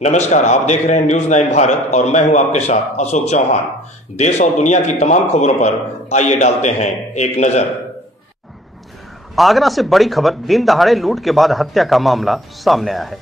नमस्कार, आप देख रहे हैं न्यूज़ नाइन भारत और मैं हूँ आपके साथ अशोक चौहान। देश और दुनिया की तमाम खबरों पर आइए डालते हैं एक नज़र। आगरा से बड़ी खबर, दिन दहाड़े लूट के बाद हत्या का मामला सामने आया है।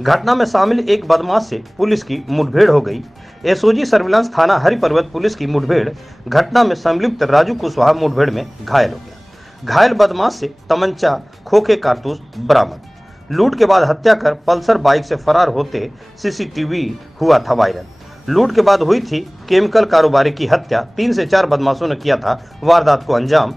घटना में शामिल एक बदमाश से पुलिस की मुठभेड़ हो गई। एसओजी सर्विलांस थाना हरि पर्वत पुलिस की मुठभेड़, घटना में संलिप्त राजू कुशवाहा मुठभेड़ में घायल हो गया। घायल बदमाश से तमंचा खोखे कारतूस बरामद। लूट के बाद हत्या कर पल्सर बाइक से फरार होते सीसीटीवी हुआ था वायरल। लूट के बाद हुई थी केमिकल कारोबारी की हत्या। तीन से चार बदमाशों ने किया था वारदात को अंजाम।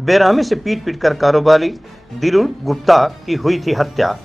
बेरहमी से पीट पीट कर कारोबारी दिरुल गुप्ता की हुई थी हत्या।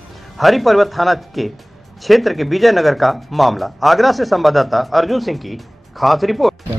हरि पर्वत थाना के क्षेत्र के विजयनगर का मामला। आगरा से संवाददाता अर्जुन सिंह की खास रिपोर्ट।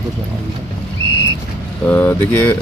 देखिए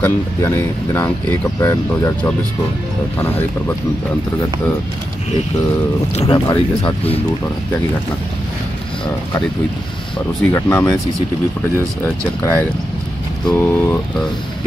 कल यानी दिनांक एक अप्रैल 2024 को थाना हरि पर्वत अंतर्गत एक व्यापारी के साथ हुई लूट और हत्या की घटना कारित हुई थी और उसी घटना में सीसीटीवी फुटेजेस चेक कराए गए। तो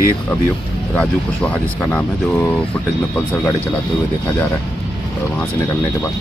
एक अभियुक्त राजू कुशवाहा जिसका नाम है जो फुटेज में पल्सर गाड़ी चलाते हुए देखा जा रहा है और वहाँ से निकलने के बाद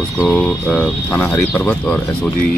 उसको थाना हरि पर्वत और एसओजी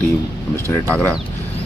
टीम कमिश्नरेट आगरा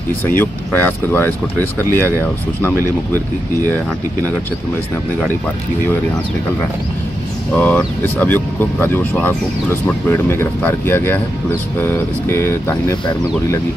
की संयुक्त प्रयास के द्वारा इसको ट्रेस कर लिया गया और सूचना मिली मुखबिर की कि ये यहाँ टीपी नगर क्षेत्र में इसने अपनी गाड़ी पार्क की हुई और यहाँ से निकल रहा है। और इस अभियुक्त को राजू कुशवाहा को पुलिस मुठभेड़ में गिरफ़्तार किया गया है। पुलिस इसके दाहिने पैर में गोली लगी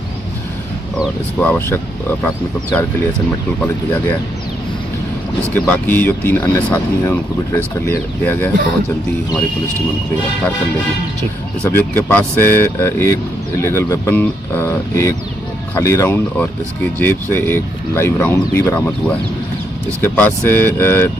और इसको आवश्यक प्राथमिक उपचार के लिए एस मेडिकल कॉलेज भेजा गया है। इसके बाकी जो तीन अन्य साथी हैं उनको भी ट्रेस कर लिया लिया गया है। बहुत जल्दी हमारी पुलिस टीम उनको भी गिरफ़्तार कर लेगी। इस अभियुक्त के पास से एक इलीगल वेपन एक खाली राउंड और इसकी जेब से एक लाइव राउंड भी बरामद हुआ है। इसके पास से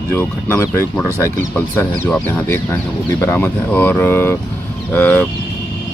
जो घटना में प्रयुक्त मोटरसाइकिल पल्सर है, जो आप यहाँ देख रहे हैं, वो भी बरामद है और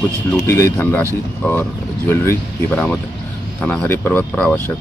कुछ लूटी गई धनराशि और ज्वेलरी भी बरामद है। थाना हरि पर्वत पर आवश्यक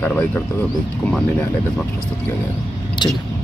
कार्रवाई करते हुए अभियुक्त को माननीय न्यायालय के समक्ष प्रस्तुत किया गया जाएगा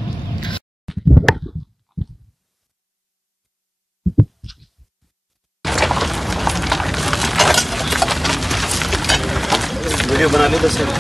वीडियो बना ली दस वीडियो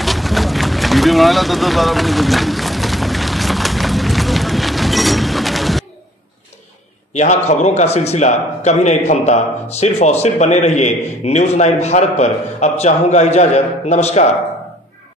वीडियो बनाना दस दस बारह मिनट यहाँ खबरों का सिलसिला कभी नहीं थमता। सिर्फ़ और सिर्फ़ बने रहिए न्यूज़ नाइन भारत पर। अब चाहूँगा इजाज़त। नमस्कार।